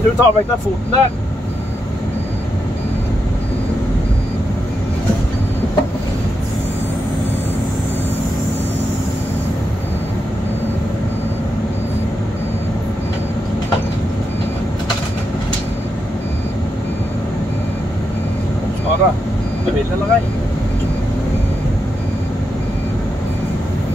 Gidder du ta vekk den foten der?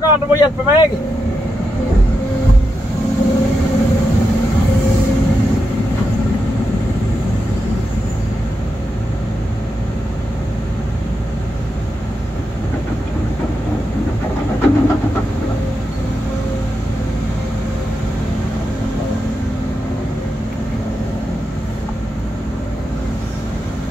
só moet mulher para mig!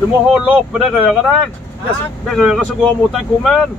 Du må holde oppe det. Det, det røret som går mot den kummen.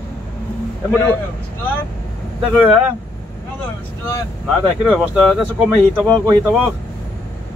Det må Det øverste der. Det røde. Ja, det øverste der. Nei, det er ikke det øverste. Det som kommer hitover, går hitover.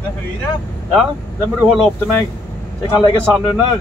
Det høyre. Ja, det må du holde opp til meg. Så jeg kan legge sand under.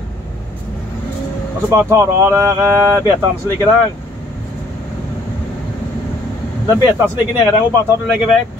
Og så bare tar du av der eh, betene som ligger der. Den betaen som ligger nede der, og bare ta du og legge vekk.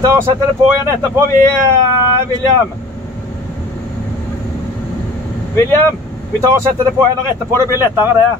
Vi tar og setter det på igjen etterpå, vi, eh, William. William, vi tar og setter det på igjen etterpå. Det blir lettere, det.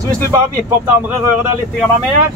Så hvis du bare vipper opp det andre røret der litt mer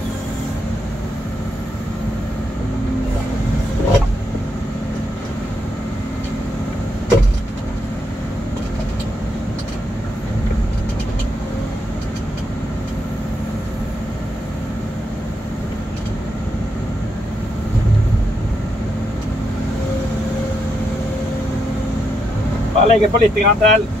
legge på litt til.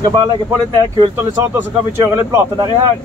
Skal bare legge på litt mer kult og litt sånt, og så kan vi kjøre litt plate nedi her.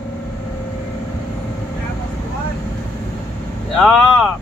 Ja.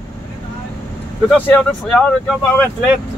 Du kan se om du Ja, du kan bare vente litt.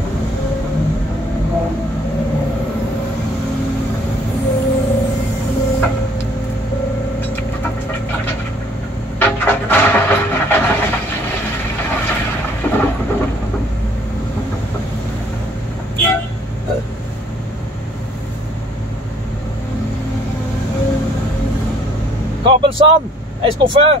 sommes? Est-ce qu'on fait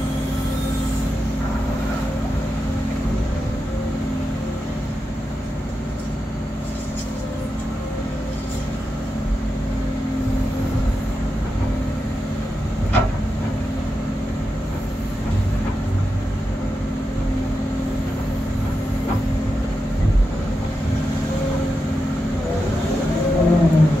Oh.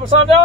Papa Sundell.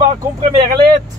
Bare komprimere litt.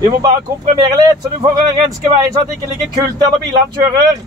Vi må bare komprimere litt, så du får renske veien så at det ikke ligger kult der når bilene kjører.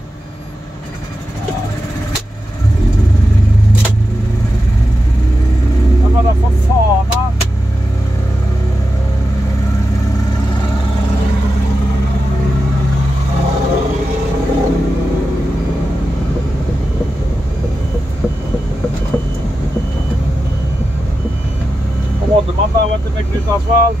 Med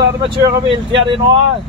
Åssen er det med kjøre- og hviletida di nå? eh?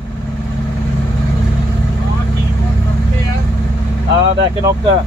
Ja, det er ikke nok, det.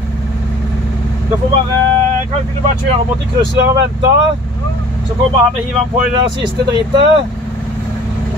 Du får bare, kan ikke du bare kjøre mot i krysset der og vente? Så kommer han og hiver han på i det siste dritet.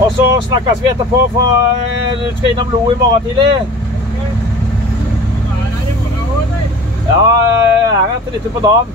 Og så snakkes vi etterpå, for eh, du skal innom Lo i morgen tidlig. Ja, jeg er etter litt på dagen.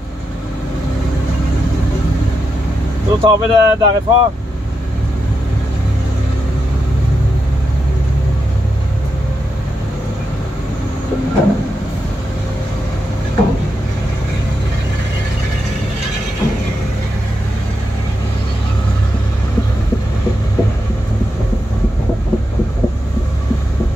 Så tar vi det derifra.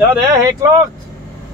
Ja, det er helt klart.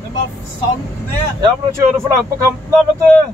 Den bare sank ned. Ja, men nå kjører du for langt på kanten da, vet du.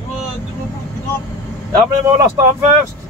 Du må, du må plukke den opp. Ja, men jeg må laste den først.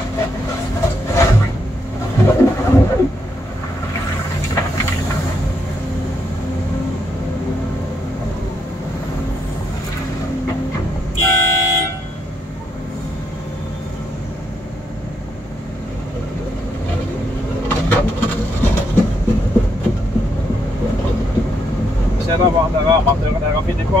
Se da hva dere amatørene her har funnet på.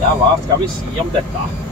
Ja, hva skal vi si om dette?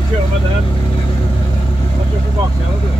Du kjører med den. Da kjører du baksiden, du.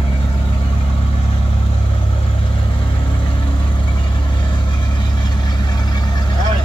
Nei.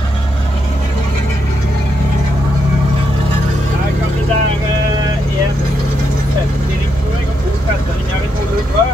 Nei, kanskje det er eh, en 50-ring, tror jeg, og to 30-ringer i 200.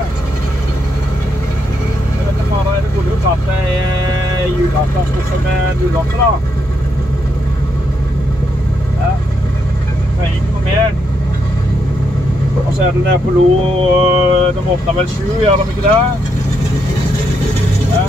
Jeg vet ikke, fader, er det tatt ei hjulavstandsskuffe med 08, da. Ja. Trenger ikke noe mer. Og så er det nede på Lo De åpner vel sju, gjør de ikke det? Ja.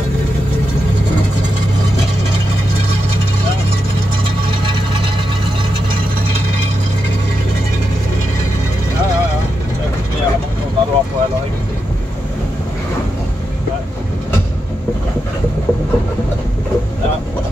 Ja, ja, ja. Det er ikke så jævla mange kroner du har på heller, egentlig.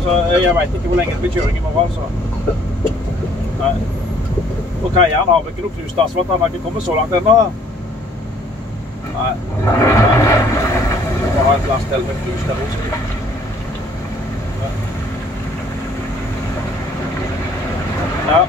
Så jeg vet ikke hvor lenge det blir kjøring i morgen, altså. Nei. Og Kaieren har vi ikke noe knust asfalt. Han har ikke kommet så langt ennå. Nei. Vi må ha et til med knust der også. Ja.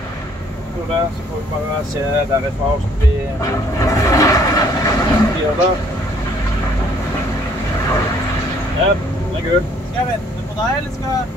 Så får vi bare se derifra hvordan vi gjør det. Ja, det er good. Skal jeg vente på deg, eller skal jeg...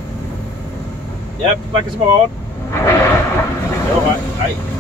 Jepp, snakkes i morgen. Jo, hei. Hei. er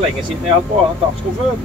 lenge siden jeg har hatt på den dagskuffen.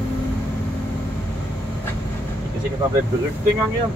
Ikke sikkert den ble brukt engang igjen.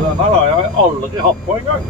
Denne har jeg aldri hatt på engang.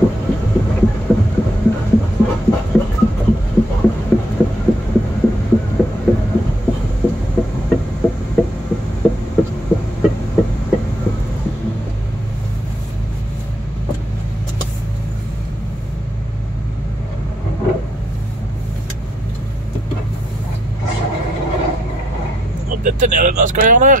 Hva skal jeg gjøre der?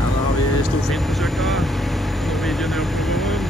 Her har vi storfint besøk av Norwegian Airport.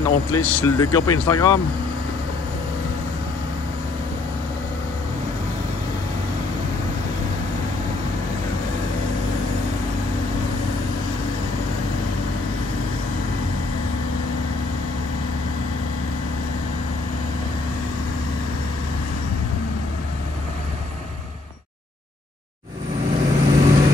En ordentlig slugger på Instagram.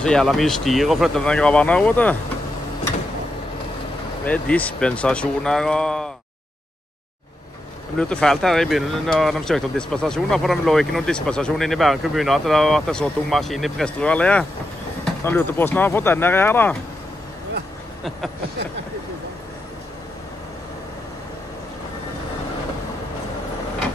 Er så jævla mye styr å flytte denne gravene her, vet du. Med dispensasjoner og Det lurte fælt her i begynnelsen når de søkte om dispensasjon, for det lå ikke noen dispensasjon inne i Bærum kommune at det var en så tung maskin i Presterud allé. Så han lurte på hvordan han har fått den her, da.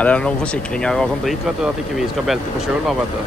Nei, det er noen forsikringer og sånn drit, vet du, at ikke vi skal belte på sjøl, da, vet du.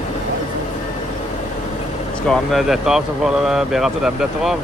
Skal han eh, dette av, så får det bedre at dem detter av.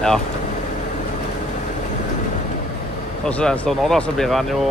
Ja. Og så den står nå, da, så blir han jo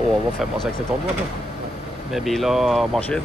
over 65 tonn, vet du. Med bil og maskin.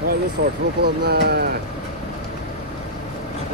Hva er det svart for på den eh,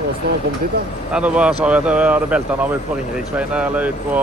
Åssen har du kommet hit, da? Nei, nå bare sa vi at jeg hadde belta den av ute på Ringeriksveien eller ute på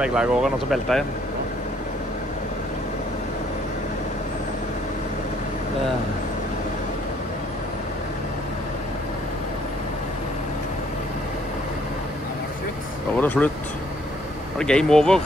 Meglergården, og så belta jeg inn. Det- Da var det slutt. Da er det game over.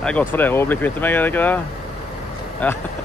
Det er godt for dere å bli kvitt meg, er det ikke det? Ja.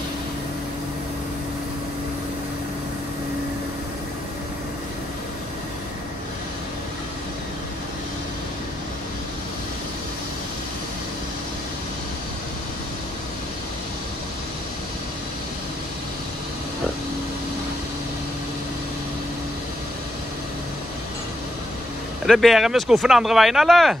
Det bedre med skuffen andre veien, eller?